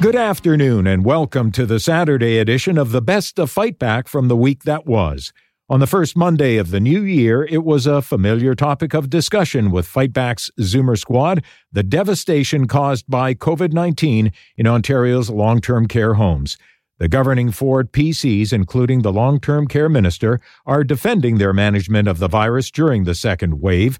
Good afternoon, and welcome to the Saturday edition of the Best of Fight Back from the week that was. On the first Monday of the new year, it was a familiar topic of discussion with Fightback's Zoomer Squad the devastation caused by COVID 19 in Ontario's long term care homes. The governing Ford PCs, including the long term care minister, are defending their management of the virus during the second wave.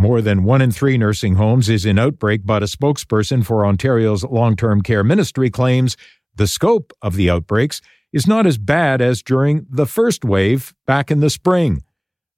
More than one in three nursing homes is in outbreak, but a spokesperson for Ontario's long term care ministry claims the scope of the outbreaks is not as bad as during the first wave back in the spring.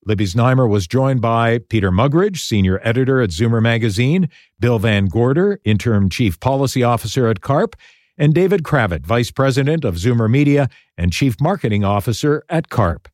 Libby Znaimer was joined by Peter Muggeridge, senior editor at Zoomer Magazine, Bill Van Gorder, interim chief policy officer at CARP, and David Kravitz, vice president of Zoomer Media and chief marketing officer at CARP.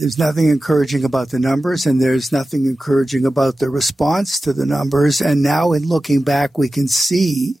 There's nothing encouraging about the numbers, and there's nothing encouraging about the response to the numbers. And now, in looking back, we can see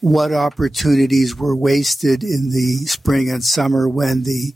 what opportunities were wasted in the spring and summer when the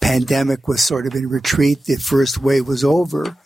pandemic was sort of in retreat. The first wave was over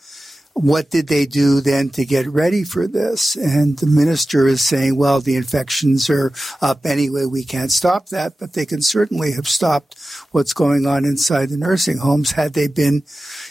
what did they do then to get ready for this? And the minister is saying, well, the infections are up anyway. We can't stop that, but they can certainly have stopped what's going on inside the nursing homes had they been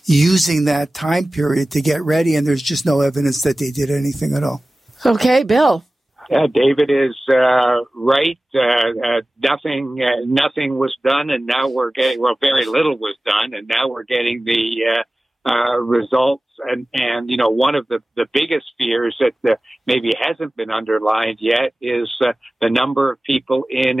using that time period to get ready. And there's just no evidence that they did anything at all. Okay, Bill. Uh, David is uh, right. Uh, uh nothing, uh, nothing was done, and now we're getting well. Very little was done, and now we're getting the uh, uh, results. And, and, you know, one of the, the biggest fears that uh, maybe hasn't been underlined yet is uh, the number of people in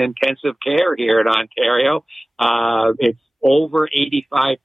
intensive care here in Ontario. Uh, it's over 85%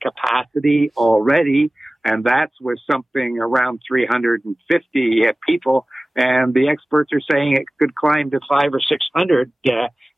capacity already. And that's with something around 350 uh, people. And the experts are saying it could climb to five or 600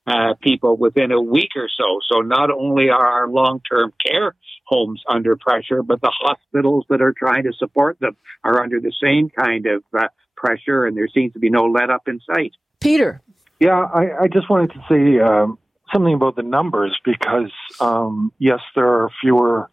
uh, people within a week or so. So not only are our long-term care homes under pressure, but the hospitals that are trying to support them are under the same kind of uh, pressure, and there seems to be no let up in sight. Peter. Yeah, I, I just wanted to say um, something about the numbers because, um, yes, there are fewer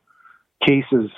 cases,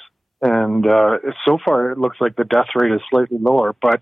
and uh, so far it looks like the death rate is slightly lower, but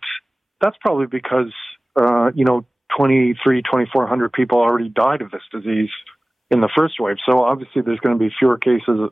that's probably because, uh, you know, 23, 2,400 people already died of this disease in the first wave. So obviously there's going to be fewer cases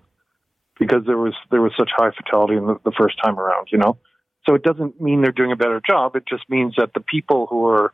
because there was there was such high fatality in the, the first time around, you know. So it doesn't mean they're doing a better job. It just means that the people who are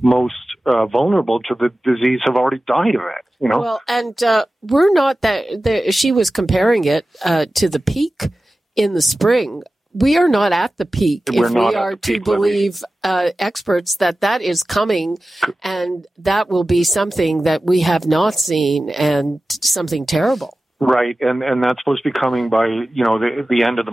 most uh, vulnerable to the disease have already died of it. You know. Well, and uh, we're not that. The, she was comparing it uh, to the peak in the spring. We are not at the peak. We're if we are to believe uh, experts that that is coming, and that will be something that we have not seen, and something terrible. Right, and and that's supposed to be coming by you know the the end of the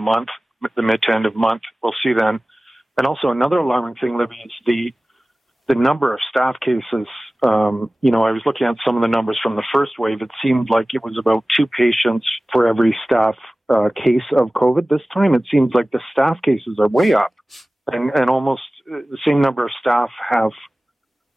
month, the mid to end of month. We'll see then. And also another alarming thing, Libby, is the the number of staff cases. Um, you know, I was looking at some of the numbers from the first wave. It seemed like it was about two patients for every staff uh, case of COVID. This time, it seems like the staff cases are way up, and and almost uh, the same number of staff have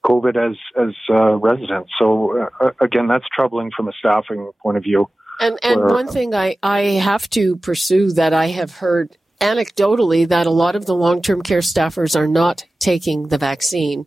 COVID as as uh, residents. So uh, again, that's troubling from a staffing point of view. And and where, one thing I, I have to pursue that I have heard anecdotally that a lot of the long term care staffers are not taking the vaccine.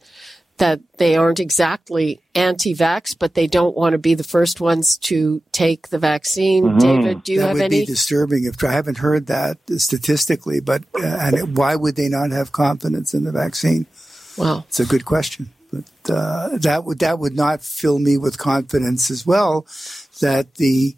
That they aren't exactly anti vax, but they don't want to be the first ones to take the vaccine. Mm-hmm. David, do you have a that have would any? be disturbing if I haven't heard that statistically, but uh, and why would they not have confidence in the vaccine? Well, it's a good question. But uh, that would that would not fill me with confidence as well that the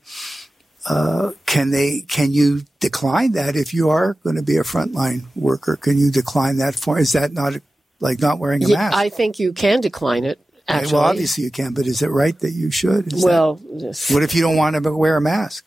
uh, can they can you decline that if you are going to be a frontline worker? Can you decline that for? Is that not like not wearing a yeah, mask? I think you can decline it. Actually. Well, obviously you can, but is it right that you should? Is well, that, what if you don't want to wear a mask?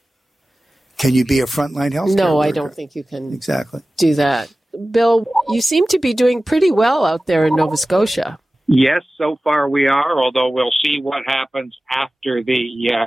Can you be a frontline health? No, worker? I don't think you can exactly do that. Bill, you seem to be doing pretty well out there in Nova Scotia. Yes, so far we are, although we'll see what happens after the uh,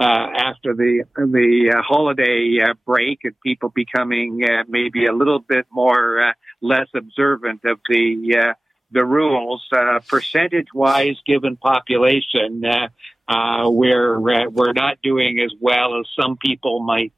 uh, after the the uh, holiday uh, break and people becoming uh, maybe a little bit more uh, less observant of the uh, the rules, uh, percentage wise, given population, uh, uh, we're we're not doing as well as some people might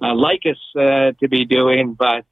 like us to be doing, but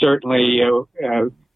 certainly.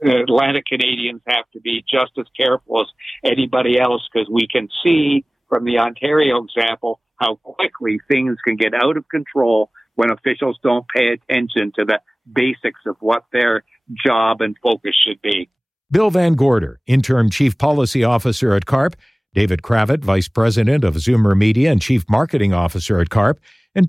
Atlantic Canadians have to be just as careful as anybody else because we can see from the Ontario example how quickly things can get out of control when officials don't pay attention to the basics of what their job and focus should be. Bill Van Gorder, Interim Chief Policy Officer at CARP, David Kravitz, Vice President of Zoomer Media and Chief Marketing Officer at CARP, and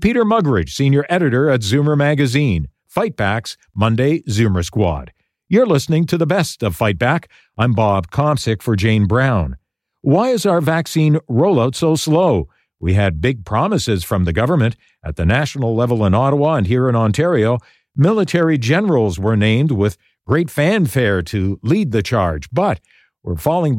Peter Muggeridge, Senior Editor at Zoomer Magazine. Fight Back's Monday Zoomer Squad. You're listening to the best of Fight Back. I'm Bob Komsic for Jane Brown. Why is our vaccine rollout so slow? We had big promises from the government at the national level in Ottawa and here in Ontario. Military generals were named with great fanfare to lead the charge, but we're falling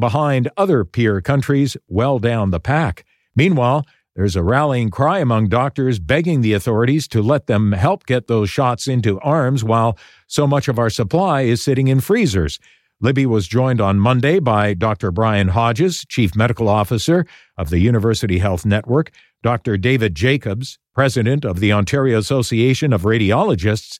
behind other peer countries well down the pack. Meanwhile, there's a rallying cry among doctors begging the authorities to let them help get those shots into arms while so much of our supply is sitting in freezers. Libby was joined on Monday by Dr. Brian Hodges, Chief Medical Officer of the University Health Network, Dr. David Jacobs, President of the Ontario Association of Radiologists,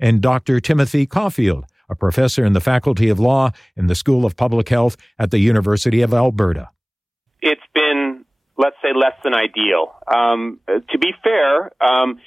and Dr. Timothy Caulfield, a professor in the Faculty of Law in the School of Public Health at the University of Alberta. It's been, let's say, less than ideal. Um, to be fair, um,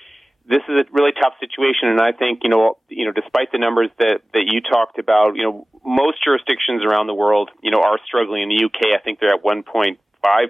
this is a really tough situation, and I think you know, you know, despite the numbers that that you talked about, you know, most jurisdictions around the world, you know, are struggling. In the UK, I think they're at 1.5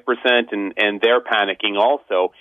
percent, and and they're panicking also.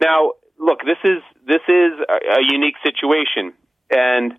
Now, look, this is this is a, a unique situation, and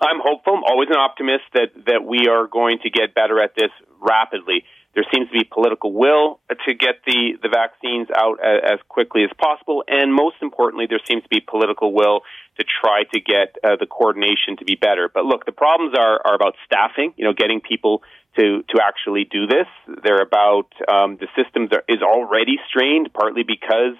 I'm hopeful. I'm always an optimist that that we are going to get better at this rapidly. There seems to be political will to get the, the vaccines out as, quickly as possible. And most importantly, there seems to be political will to try to get uh, the coordination to be better. But look, the problems are, are about staffing, you know, getting people to, to actually do this. They're about um, the systems are, is already strained, partly because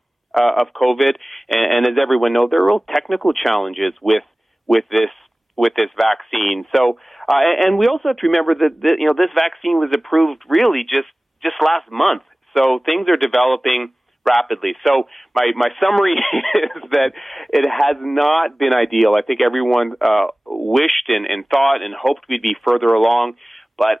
uh, of COVID. And, and as everyone knows, there are real technical challenges with, with this with this vaccine. So, uh, and we also have to remember that, you know this vaccine was approved really just just last month. So things are developing rapidly. So my my summary is that it has not been ideal. I think everyone uh, wished and, and thought and hoped we'd be further along. But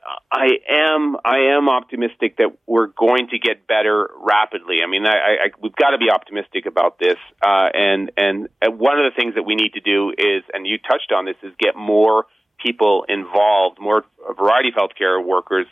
I am I am optimistic that we're going to get better rapidly. I mean, I, I, we've got to be optimistic about this. Uh, and and one of the things that we need to do is, and you touched on this, is get more people involved, more a variety of healthcare workers,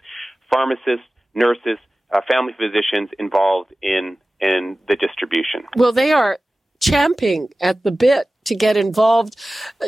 pharmacists, nurses, uh, family physicians involved in in the distribution. Well, they are champing at the bit to get involved.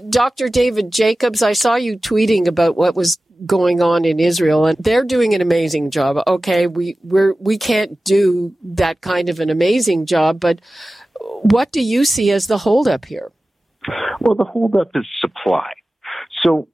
Dr. David Jacobs, I saw you tweeting about what was going on in Israel and they're doing an amazing job. Okay, we we're we can't do that kind of an amazing job, but what do you see as the holdup here? Well, the holdup is supply. So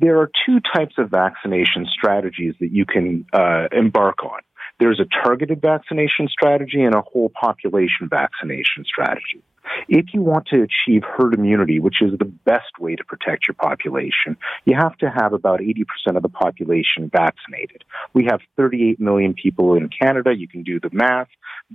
there are two types of vaccination strategies that you can uh, embark on. There's a targeted vaccination strategy and a whole population vaccination strategy. If you want to achieve herd immunity, which is the best way to protect your population, you have to have about 80% of the population vaccinated. We have 38 million people in Canada. You can do the math,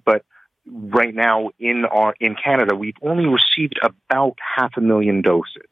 but right now in our, in Canada, we've only received about half a million doses.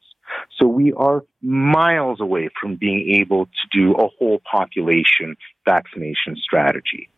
So we are miles away from being able to do a whole population vaccination strategy.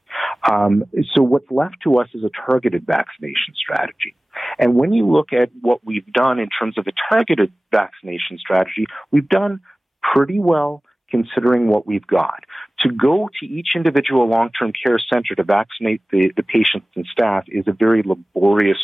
Um, so what's left to us is a targeted vaccination strategy. And when you look at what we've done in terms of a targeted vaccination strategy, we've done pretty well considering what we've got. To go to each individual long-term care center to vaccinate the, the patients and staff is a very laborious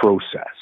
process.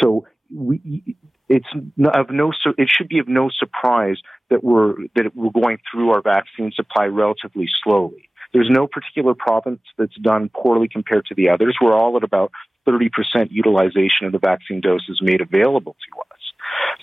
So we, it's of no, it should be of no surprise that we're, that we're going through our vaccine supply relatively slowly. There's no particular province that's done poorly compared to the others. We're all at about 30% utilization of the vaccine doses made available to us.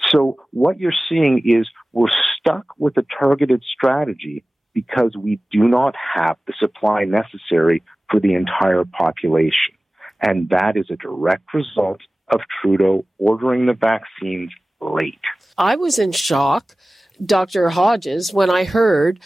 So what you're seeing is we're stuck with a targeted strategy because we do not have the supply necessary for the entire population. And that is a direct result of Trudeau ordering the vaccines late. I was in shock, Dr. Hodges, when I heard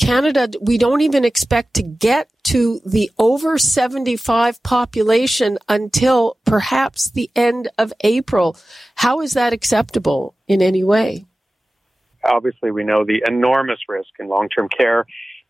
Canada, we don't even expect to get to the over 75 population until perhaps the end of April. How is that acceptable in any way? Obviously, we know the enormous risk in long term care.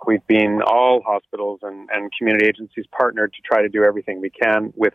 We've been all hospitals and, and community agencies partnered to try to do everything we can with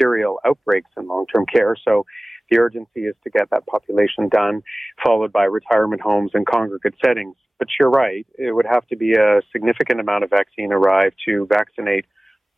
serial outbreaks in long term care. So the urgency is to get that population done, followed by retirement homes and congregate settings. But you're right, it would have to be a significant amount of vaccine arrive to vaccinate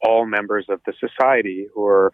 all members of the society who are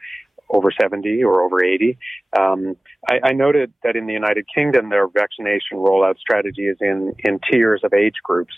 over 70 or over 80. Um, I, I, noted that in the United Kingdom, their vaccination rollout strategy is in, in tiers of age groups.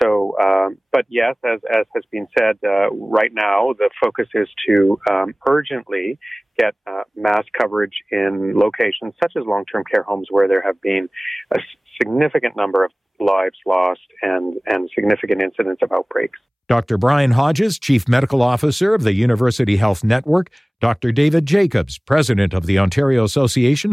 So, um, but yes, as, as has been said, uh, right now the focus is to um, urgently get uh, mass coverage in locations such as long-term care homes where there have been a significant number of lives lost and, and significant incidents of outbreaks. Dr. Brian Hodges, Chief Medical Officer of the University Health Network, Dr. David Jacobs, President of the Ontario Association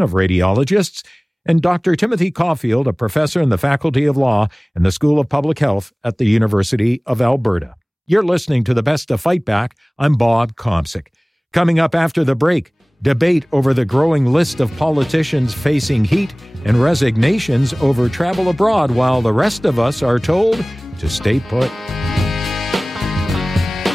of Radiologists, and Dr. Timothy Caulfield, a professor in the Faculty of Law and the School of Public Health at the University of Alberta. You're listening to the Best of Fight Back. I'm Bob Komsic. Coming up after the break, debate over the growing list of politicians facing heat and resignations over travel abroad while the rest of us are told to stay put.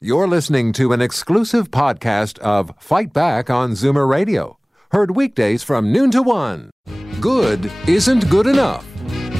You're listening to an exclusive podcast of Fight Back on Zoomer Radio Heard weekdays from noon to one. Good isn't good enough.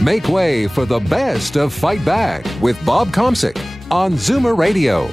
Make way for the best of Fight Back with Bob Komsic on Zoomer Radio.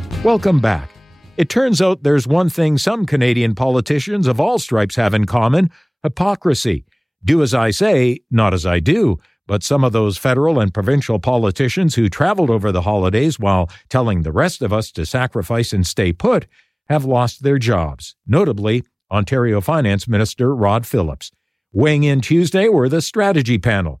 Welcome back. It turns out there's one thing some Canadian politicians of all stripes have in common hypocrisy. Do as I say, not as I do. But some of those federal and provincial politicians who traveled over the holidays while telling the rest of us to sacrifice and stay put have lost their jobs, notably Ontario Finance Minister Rod Phillips. Weighing in Tuesday were the strategy panel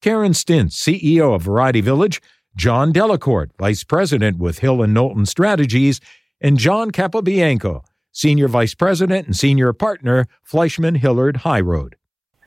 Karen Stintz, CEO of Variety Village, John Delacourt, Vice President with Hill and Knowlton Strategies, and John Capobianco, Senior Vice President and Senior Partner, Fleishman Hillard High Road.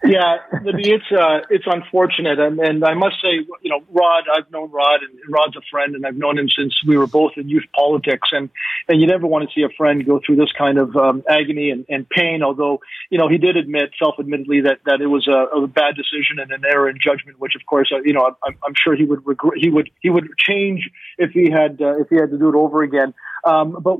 Yeah, it's uh, it's unfortunate, and, and I must say, you know, Rod, I've known Rod, and Rod's a friend, and I've known him since we were both in youth politics, and and you never want to see a friend go through this kind of um, agony and, and pain. Although, you know, he did admit, self-admittedly, that that it was a, a bad decision and an error in judgment, which, of course, uh, you know, I'm, I'm sure he would regret, he would he would change if he had uh, if he had to do it over again. Um, but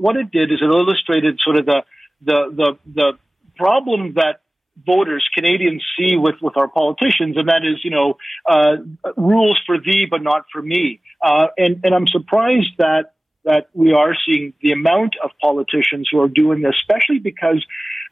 what it did is it illustrated sort of the the the the problem that voters, Canadians see with, with our politicians, and that is, you know, uh, rules for thee, but not for me. Uh, and, and I'm surprised that that we are seeing the amount of politicians who are doing this, especially because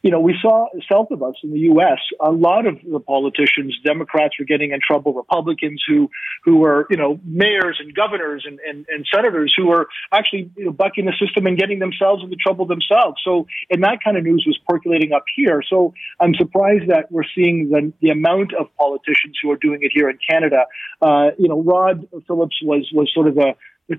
you know, we saw south of us in the U.S. a lot of the politicians, Democrats, were getting in trouble. Republicans who who were you know mayors and governors and, and, and senators who were actually you know, bucking the system and getting themselves into trouble themselves. So, and that kind of news was percolating up here. So, I'm surprised that we're seeing the the amount of politicians who are doing it here in Canada. Uh, you know, Rod Phillips was was sort of a the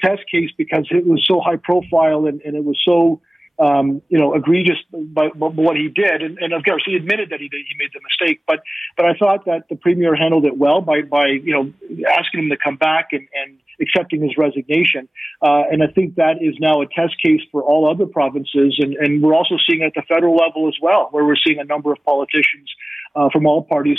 test case because it was so high profile and, and it was so um, you know, egregious by, by, what he did. And, and, of course, he admitted that he did, he made the mistake. But but I thought that the premier handled it well by by you know asking him to come back and, and accepting his resignation. Uh, and I think that is now a test case for all other provinces. And, and we're also seeing it at the federal level as well, where we're seeing a number of politicians uh, from all parties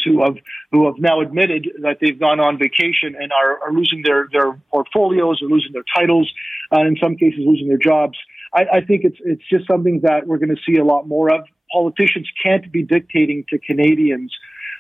who have who have now admitted that they've gone on vacation and are, are losing their their portfolios or losing their titles, uh, in some cases losing their jobs. I, I think it's it's just something that we're going to see a lot more of. Politicians can't be dictating to Canadians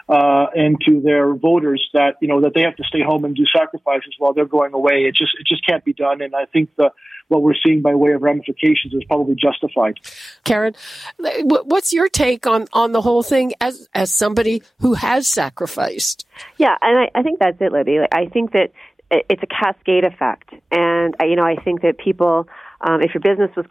uh, and to their voters that you know that they have to stay home and do sacrifices while they're going away. It just it just can't be done. And I think the what we're seeing by way of ramifications is probably justified. Karen, what's your take on on the whole thing as as somebody who has sacrificed? Yeah, and I, I think that's it, Libby. I think that it's a cascade effect, and you know I think that people um, if your business was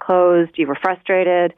closed, you were frustrated.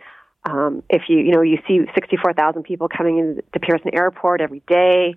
Um, if you, you know, you see 64,000 people coming into Pearson Airport every day,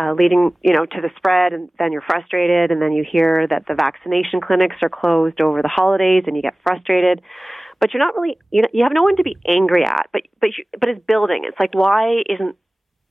uh, leading, you know, to the spread, and then you're frustrated, and then you hear that the vaccination clinics are closed over the holidays, and you get frustrated. But you're not really, you know, you have no one to be angry at. But but you, but it's building. It's like why isn't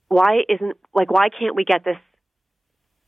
why isn't like why can't we get this?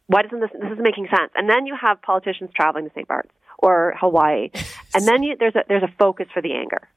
Why doesn't this this is making sense? And then you have politicians traveling to St. Bart's or Hawaii, and then you, there's a there's a focus for the anger.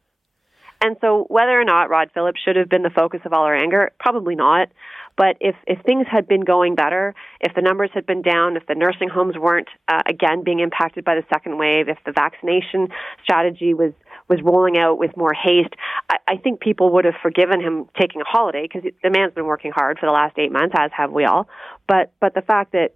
And so, whether or not Rod Phillips should have been the focus of all our anger, probably not. But if, if things had been going better, if the numbers had been down, if the nursing homes weren't uh, again being impacted by the second wave, if the vaccination strategy was was rolling out with more haste, I, I think people would have forgiven him taking a holiday because the man's been working hard for the last eight months, as have we all. But but the fact that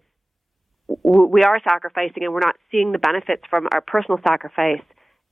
we are sacrificing and we're not seeing the benefits from our personal sacrifice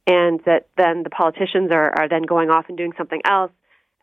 and that then the politicians are, are then going off and doing something else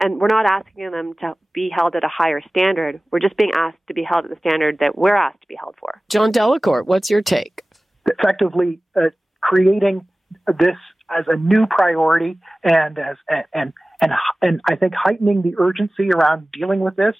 and we're not asking them to be held at a higher standard. We're just being asked to be held at the standard that we're asked to be held for. John Delacourt, what's your take? Effectively uh, creating this as a new priority and as and and and I think heightening the urgency around dealing with this.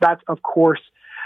That's of course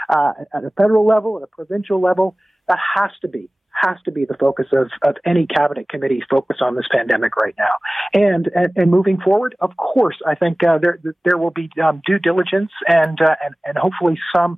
uh, at a federal level, at a provincial level, that has to be has to be the focus of, of any cabinet committee focus on this pandemic right now. And and, and moving forward, of course, I think uh, there there will be um, due diligence and, uh, and and hopefully some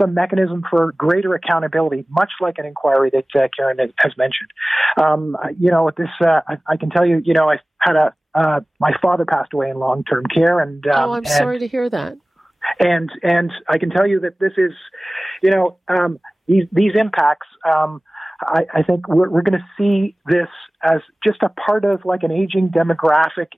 some mechanism for greater accountability, much like an inquiry that uh, Karen has mentioned. Um, you know, with this uh, I, I, can tell you, you know, I had a uh, my father passed away in long term care, and um, oh, I'm and, sorry to hear that. And and I can tell you that this is, you know, um, these these impacts. Um, I, I think we're, we're going to see this as just a part of like an aging demographic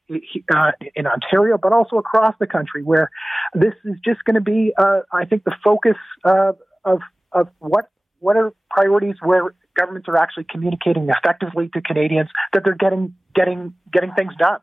uh, in Ontario, but also across the country, where this is just going to be, uh, I think, the focus uh, of of what what are priorities where governments are actually communicating effectively to Canadians that they're getting getting getting things done.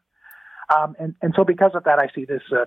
Um, and and so because of that, I see this uh,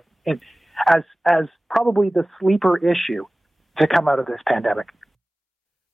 as as probably the sleeper issue to come out of this pandemic.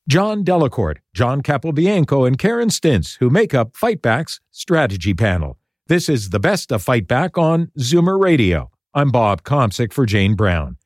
John Delacourt, John Capobianco, and Karen Stintz, who make up Fightback's strategy panel. This is the best of Fightback on Zoomer Radio. I'm Bob Komsic for Jane Brown.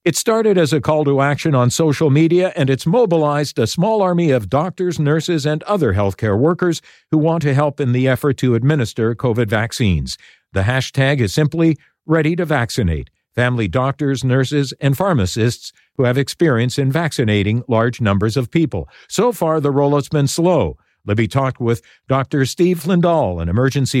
It started as a call to action on social media, and it's mobilized a small army of doctors, nurses, and other healthcare workers who want to help in the effort to administer COVID vaccines. The hashtag is simply ready to vaccinate family doctors, nurses, and pharmacists who have experience in vaccinating large numbers of people. So far, the rollout's been slow. Libby talked with Dr. Steve Lindahl, an emergency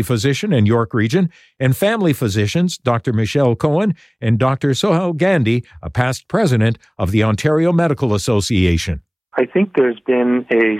physician in York Region, and family physicians Dr. Michelle Cohen and Dr. Sohail Gandhi, a past president of the Ontario Medical Association. I think there's been a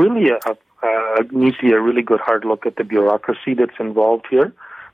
really a, a, needs to be a really good hard look at the bureaucracy that's involved here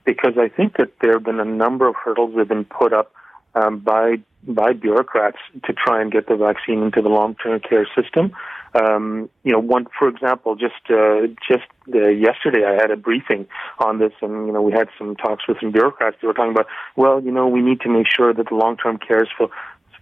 because I think that there have been a number of hurdles that have been put up um, by by bureaucrats to try and get the vaccine into the long-term care system. Um, you know, one for example, just uh, just uh, yesterday I had a briefing on this, and you know we had some talks with some bureaucrats. They were talking about, well, you know, we need to make sure that the long-term care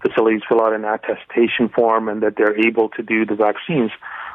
facilities fill out an attestation form and that they're able to do the vaccines.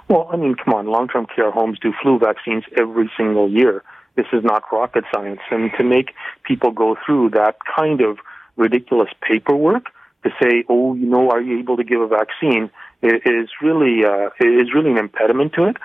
Well, I mean, come on, long-term care homes do flu vaccines every single year. This is not rocket science. And to make people go through that kind of ridiculous paperwork to say, oh, you know, are you able to give a vaccine is really uh, is really an impediment to it.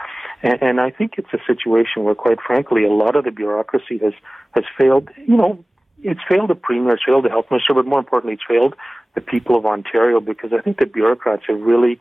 And, and I think it's a situation where, quite frankly, a lot of the bureaucracy has has failed. You know, it's failed the premier, it's failed the health minister, but more importantly, it's failed the people of Ontario because I think the bureaucrats have really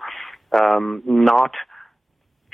um, not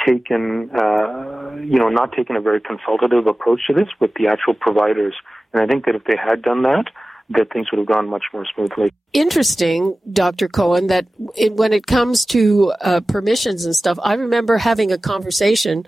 taken, uh, you know, not taken a very consultative approach to this with the actual providers. And I think that if they had done that, that things would have gone much more smoothly. Interesting, Dr. Cohen, that it, when it comes to uh, permissions and stuff, I remember having a conversation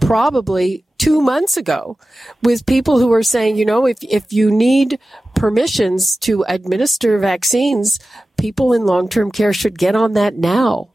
probably two months ago with people who were saying, you know, if, if you need permissions to administer vaccines, people in long term care should get on that now.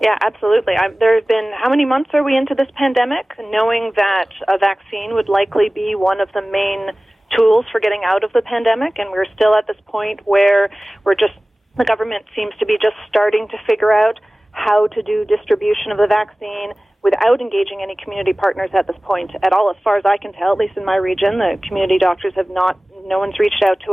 Yeah, absolutely. I, there have been how many months are we into this pandemic? Knowing that a vaccine would likely be one of the main tools for getting out of the pandemic, and we're still at this point where we're just the government seems to be just starting to figure out how to do distribution of the vaccine without engaging any community partners at this point at all. As far as I can tell, at least in my region, the community doctors have not. No one's reached out to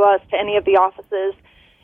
us to any of the offices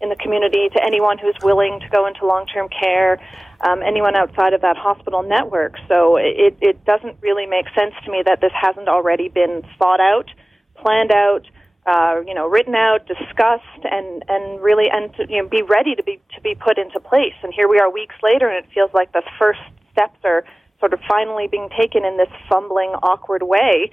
in the community, to anyone who's willing to go into long term care, um, anyone outside of that hospital network. So it, it doesn't really make sense to me that this hasn't already been thought out, planned out. Uh, you know, written out, discussed, and and really, and to, you know, be ready to be to be put into place. And here we are, weeks later, and it feels like the first steps are sort of finally being taken in this fumbling, awkward way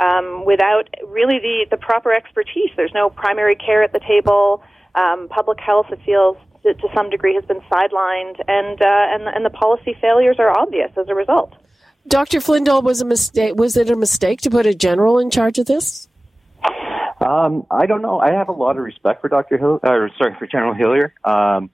um, without really the, the proper expertise. There's no primary care at the table. Um, public health, it feels to, to, some degree, has been sidelined, and, uh, and and the policy failures are obvious as a result. Dr. Flindall, was a mistake. Was it a mistake to put a general in charge of this? Um, I don't know. I have a lot of respect for Dr. Hill, or sorry, for General Hillier. Um,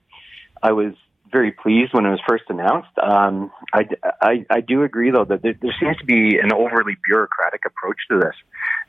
I was very pleased when it was first announced. Um, I, I, I, do agree, though, that there, there, seems to be an overly bureaucratic approach to this.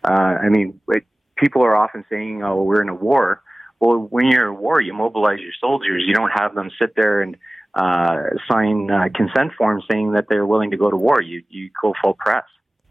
Uh, I mean, it, people are often saying, oh, we're in a war. Well, when you're in a war, you mobilize your soldiers. You don't have them sit there and uh, sign uh, consent forms saying that they're willing to go to war. You, you go full press.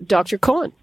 Dr. Cohen.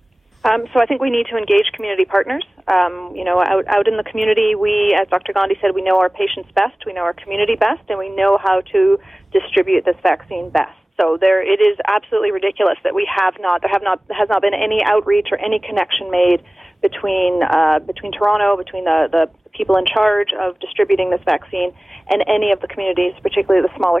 Um, so I think we need to engage community partners. Um, you know, out, out in the community, we, as Dr. Gandhi said, we know our patients best, we know our community best, and we know how to distribute this vaccine best. So there, it is absolutely ridiculous that we have not, there have not, has not been any outreach or any connection made between uh, between Toronto, between the, the people in charge of distributing this vaccine, and any of the communities, particularly the smaller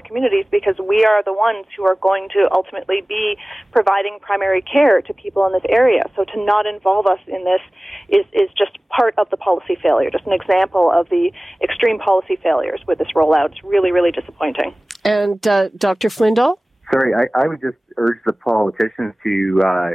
communities, because we are the ones who are going to ultimately be providing primary care to people in this area. So to not involve us in this is is just part of the policy failure, just an example of the extreme policy failures with this rollout. It's really really disappointing. And uh, Dr. Flindall. Sorry, I, I would just urge the politicians to. Uh,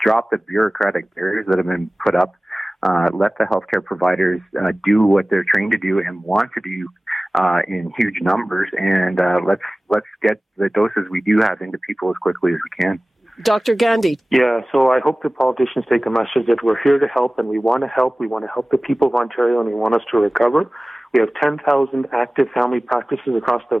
drop the bureaucratic barriers that have been put up. Uh, let the healthcare providers uh, do what they're trained to do and want to do uh, in huge numbers, and uh, let's let's get the doses we do have into people as quickly as we can. Dr. Gandhi. Yeah, so I hope the politicians take a message that we're here to help and we want to help. We want to help the people of Ontario and we want us to recover. We have 10,000 active family practices across the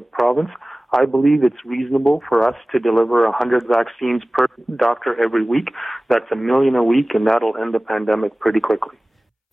province. I believe it's reasonable for us to deliver 100 vaccines per doctor every week. That's a million a week, and that'll end the pandemic pretty quickly.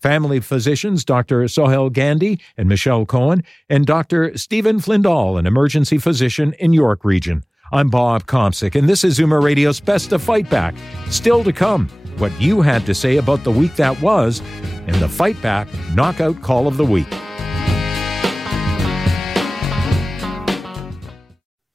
Family physicians Dr. Sohail Gandhi and Michelle Cohen, and Dr. Stephen Flindall, an emergency physician in York Region. I'm Bob Komsic, and this is Zoomer Radio's Best of Fight Back. Still to come, what you had to say about the week that was, and the Fight Back Knockout Call of the Week.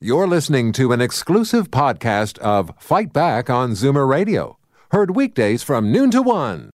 You're listening to an exclusive podcast of Fight Back on Zoomer Radio, heard weekdays from noon to one.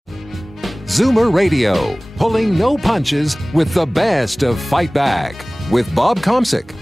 Zoomer Radio, pulling no punches with the best of Fight Back with Bob Komsic.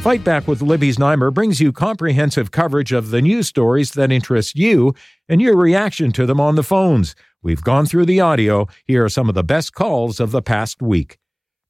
Fight Back with Libby Znaimer brings you comprehensive coverage of the news stories that interest you and your reaction to them on the phones. We've gone through the audio. Here are some of the best calls of the past week.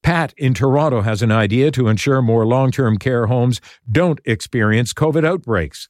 Pat in Toronto has an idea to ensure more long term care homes don't experience COVID outbreaks.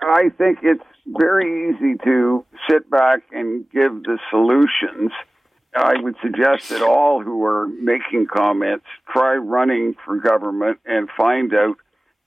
I think it's very easy to sit back and give the solutions. I would suggest that all who are making comments try running for government and find out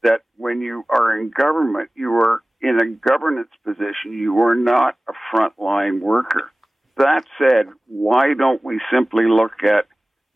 that when you are in government, you are in a governance position. You are not a frontline worker. That said, why don't we simply look at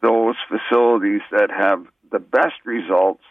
those facilities that have the best results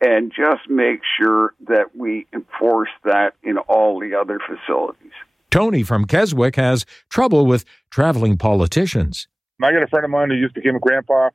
and just make sure that we enforce that in all the other facilities. Tony from Keswick has trouble with traveling politicians. I got a friend of mine who just became a grandpa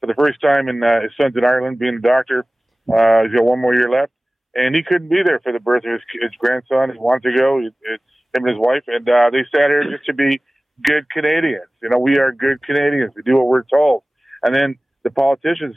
for the first time, and uh, his son's in Ireland being a doctor. Uh, he's got one more year left, and he couldn't be there for the birth of his, his grandson. He wanted to go, he, him and his wife, and uh, they sat here just to be good Canadians. You know, we are good Canadians. We do what we're told. And then the politicians,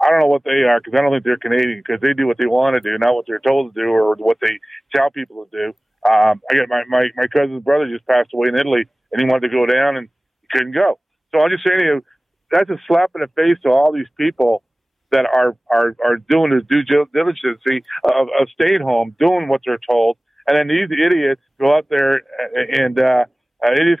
I don't know what they are because I don't think they're Canadian because they do what they want to do, not what they're told to do or what they tell people to do. Um, I got my, my, my cousin's brother just passed away in Italy and he wanted to go down and he couldn't go. So I'll just say to you, that's a slap in the face to all these people that are, are, are doing the due diligence of, of staying home, doing what they're told. And then these idiots go out there and, uh, uh, idiots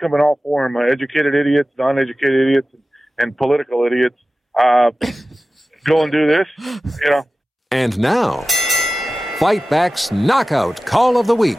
coming all for them, uh, educated idiots, non-educated idiots, and political idiots uh, go and do this, you know. And now, Fight Back's Knockout Call of the Week.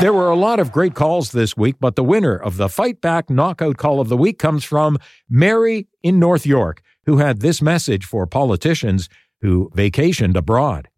There were a lot of great calls this week, but the winner of the Fight Back Knockout Call of the Week comes from Mary in North York, who had this message for politicians who vacationed abroad.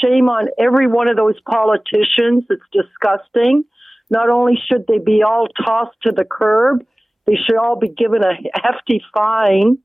Shame on every one of those politicians. It's disgusting. Not only should they be all tossed to the curb, they should all be given a hefty fine.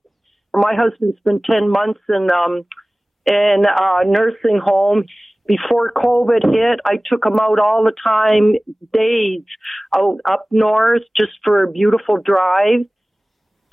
My husband spent 10 months in, um, in a nursing home before COVID hit, I took him out all the time, days out up north just for a beautiful drive.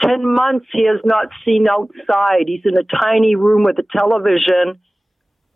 Ten months he has not seen outside. He's in a tiny room with a television,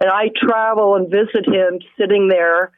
and I travel and visit him sitting there.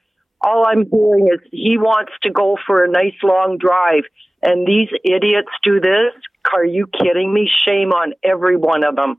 All I'm hearing is he wants to go for a nice long drive, and these idiots do this. Are you kidding me? Shame on every one of them.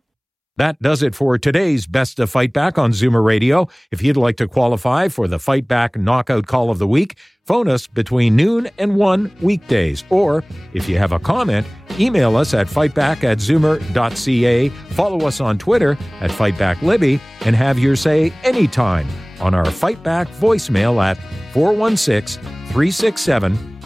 That does it for today's Best of Fight Back on Zoomer Radio. If you'd like to qualify for the Fight Back Knockout Call of the Week, phone us between noon and 1 weekdays. Or if you have a comment, email us at fightback at zoomer.ca, follow us on Twitter at FightbackLibby, and have your say anytime on our Fight Back voicemail at 416 367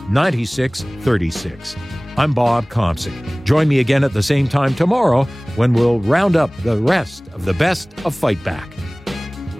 9636. I'm Bob Komsic. Join me again at the same time tomorrow when we'll round up the rest of the best of Fight Back.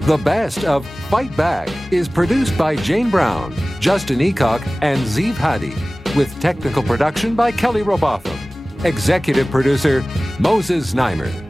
The best of Fight Back is produced by Jane Brown, Justin Eacock, and Zeev Hadi, with technical production by Kelly Robotham. Executive producer Moses Znaimer.